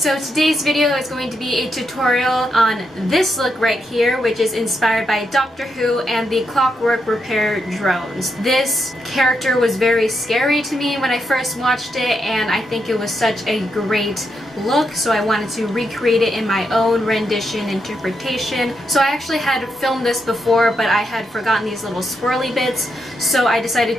So today's video is going to be a tutorial on this look right here, which is inspired by Doctor Who and the Clockwork Repair droids. This character was very scary to me when I first watched it, and I think it was such a great look, so I wanted to recreate it in my own rendition interpretation. So I actually had filmed this before, but I had forgotten these little swirly bits, so I decided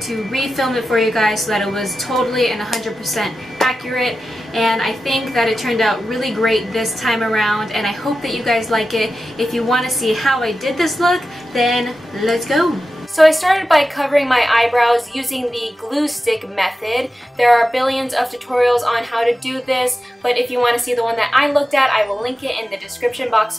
to refilm it for you guys so that it was totally and 100% accurate and I think that it turned out really great this time around and I hope that you guys like it. If you want to see how I did this look, then let's go! So I started by covering my eyebrows using the glue stick method. There are billions of tutorials on how to do this, but if you want to see the one that I looked at, I will link it in the description box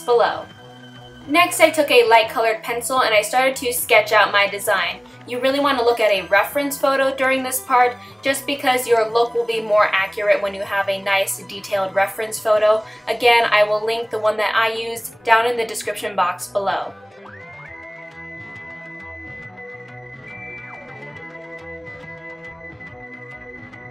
below. Next, I took a light colored pencil and I started to sketch out my design. You really want to look at a reference photo during this part just because your look will be more accurate when you have a nice detailed reference photo. Again, I will link the one that I used down in the description box below.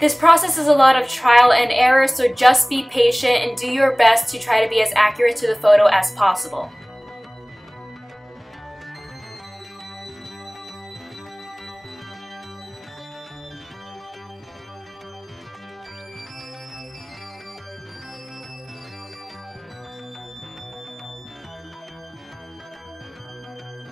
This process is a lot of trial and error, so just be patient and do your best to try to be as accurate to the photo as possible.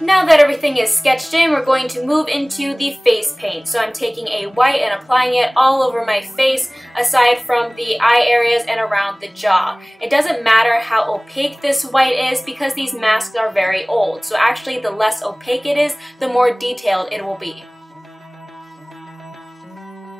Now that everything is sketched in, we're going to move into the face paint. So I'm taking a white and applying it all over my face, aside from the eye areas and around the jaw. It doesn't matter how opaque this white is because these masks are very old. So actually, the less opaque it is, the more detailed it will be.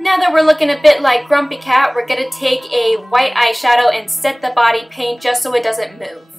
Now that we're looking a bit like Grumpy Cat, we're going to take a white eyeshadow and set the body paint just so it doesn't move.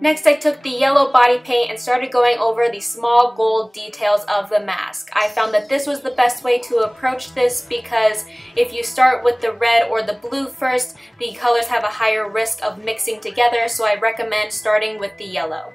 Next, I took the yellow body paint and started going over the small gold details of the mask. I found that this was the best way to approach this because if you start with the red or the blue first, the colors have a higher risk of mixing together, so I recommend starting with the yellow.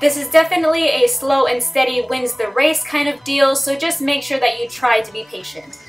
This is definitely a slow and steady wins the race kind of deal, so just make sure that you try to be patient.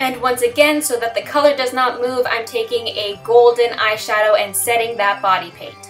And once again, so that the color does not move, I'm taking a golden eyeshadow and setting that body paint.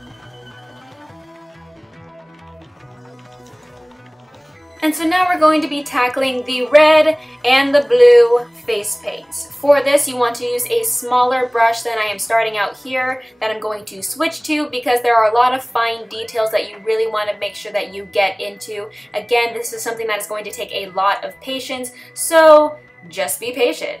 And so now we're going to be tackling the red and the blue face paints. For this, you want to use a smaller brush than I am starting out here that I'm going to switch to because there are a lot of fine details that you really want to make sure that you get into. Again, this is something that is going to take a lot of patience, so just be patient.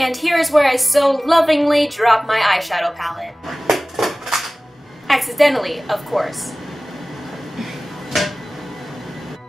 And here is where I so lovingly drop my eyeshadow palette. Accidentally, of course.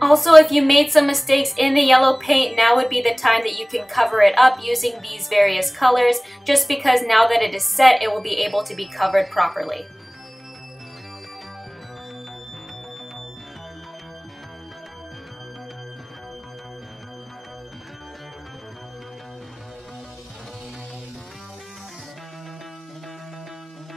Also, if you made some mistakes in the yellow paint, now would be the time that you can cover it up using these various colors, just because now that it is set, it will be able to be covered properly.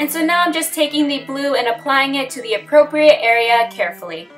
And so now I'm just taking the blue and applying it to the appropriate area carefully.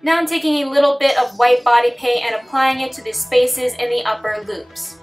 Now I'm taking a little bit of white body paint and applying it to the spaces in the upper loops.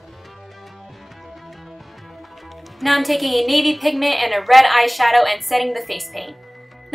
Now I'm taking a navy pigment and a red eyeshadow and setting the face paint.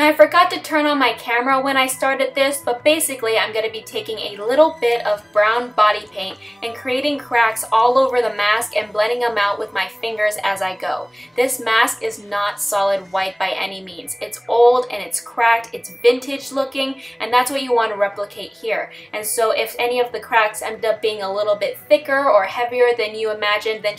Now I forgot to turn on my camera when I started this, but basically I'm going to be taking a little bit of brown body paint and creating cracks all over the mask and blending them out with my fingers as I go. This mask is not solid white by any means. It's old and it's cracked, it's vintage looking, and that's what you want to replicate here. And so if any of the cracks end up being a little bit thicker or heavier than you imagined, then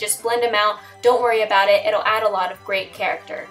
just blend them out. Don't worry about it, it'll add a lot of great character.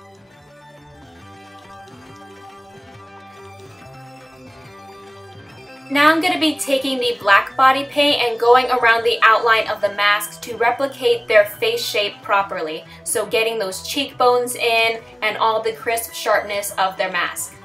Now I'm going to be taking the black body paint and going around the outline of the mask to replicate their face shape properly. So getting those cheekbones in and all the crisp sharpness of their mask.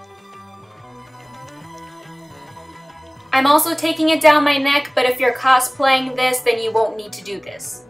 I'm also taking it down my neck, but if you're cosplaying this, then you won't need to do this.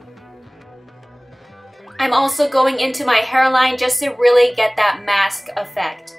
I'm also going into my hairline just to really get that mask effect.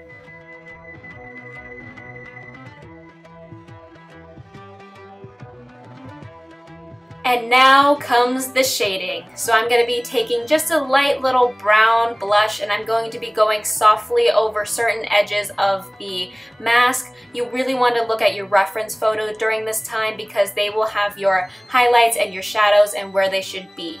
And now comes the shading. So I'm going to be taking just a light little brown blush and I'm going to be going softly over certain edges of the mask. You really want to look at your reference photo during this time because they will have your highlights and your shadows and where they should be.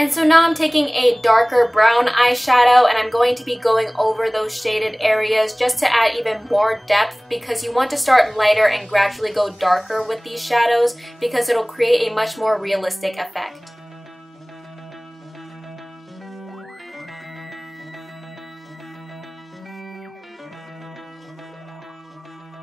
And so now I'm taking a darker brown eyeshadow and I'm going to be going over those shaded areas just to add even more depth because you want to start lighter and gradually go darker with these shadows because it'll create a much more realistic effect.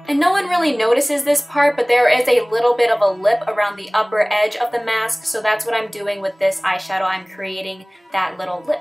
And no one really notices this part, but there is a little bit of a lip around the upper edge of the mask, so that's what I'm doing with this eyeshadow. I'm creating that little lip.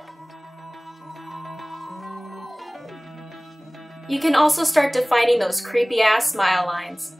You can also start defining those creepy ass smile lines.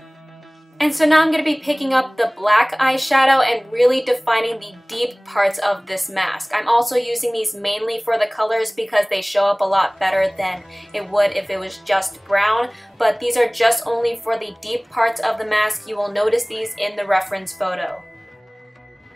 And so now I'm going to be picking up the black eyeshadow and really defining the deep parts of this mask. I'm also using these mainly for the colors because they show up a lot better than it would if it was just brown, but these are just only for the deep parts of the mask. You will notice these in the reference photo.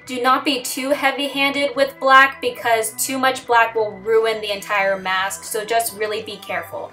Do not be too heavy-handed with black because too much black will ruin the entire mask, so just really be careful.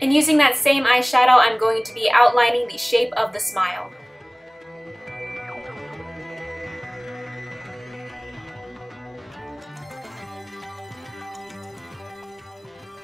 And using that same eyeshadow, I'm going to be outlining the shape of the smile.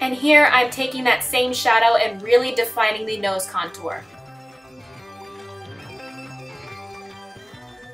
And here I'm taking that same shadow and really defining the nose contour.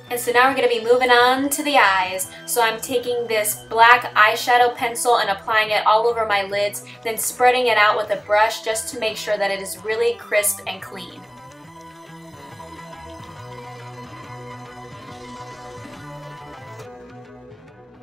And so now we're going to be moving on to the eyes. So I'm taking this black eyeshadow pencil and applying it all over my lids, then spreading it out with a brush just to make sure that it is really crisp and clean.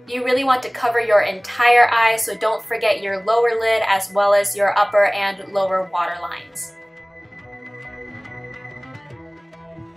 You really want to cover your entire eye, so don't forget your lower lid as well as your upper and lower waterlines.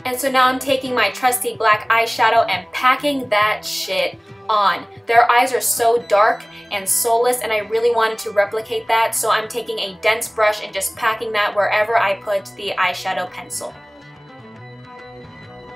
And so now I'm taking my trusty black eyeshadow and packing that shit on. Their eyes are so dark and soulless and I really wanted to replicate that so I'm taking a dense brush and just packing that wherever I put the eyeshadow pencil.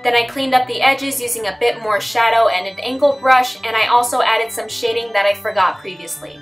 Then I cleaned up the edges using a bit more shadow and an angled brush and I also added some shading that I forgot previously.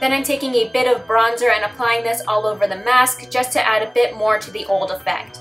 Then I'm taking a bit of bronzer and applying this all over the mask just to add a bit more to the old effect.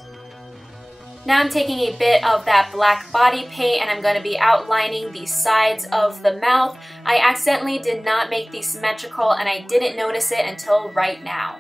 Now I'm taking a bit of that black body paint and I'm going to be outlining the sides of the mouth. I accidentally did not make these symmetrical and I didn't notice it until right now.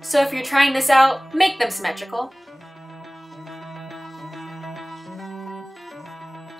So if you're trying this out, make them symmetrical.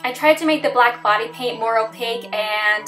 I tried to make the black body paint more opaque and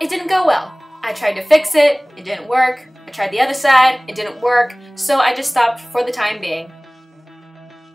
it didn't go well. I tried to fix it, it didn't work. I tried the other side, it didn't work, so I just stopped for the time being.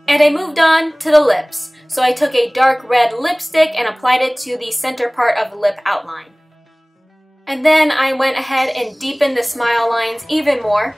And I moved on to the lips. So I took a dark red lipstick and applied it to the center part of the lip outline. And then I went ahead and deepened the smile lines even more.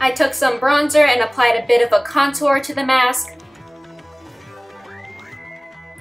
I took some bronzer and applied a bit of a contour to the mask.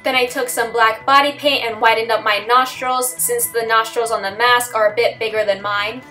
Then I took some black body paint and widened up my nostrils since the nostrils on the mask are a bit bigger than mine.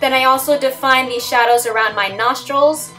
Then I also defined these shadows around my nostrils.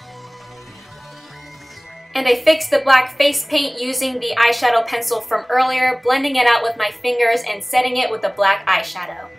And I fixed the black face paint using the eyeshadow pencil from earlier, blending it out with my fingers and setting it with the black eyeshadow.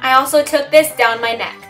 I also took this down my neck.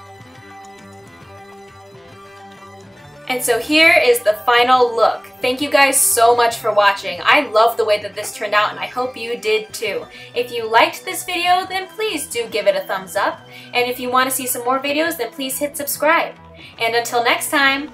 And so here is the final look. Thank you guys so much for watching. I love the way that this turned out and I hope you did too. If you liked this video, then please do give it a thumbs up. And if you want to see some more videos, then please hit subscribe. And until next time,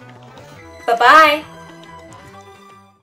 bye-bye!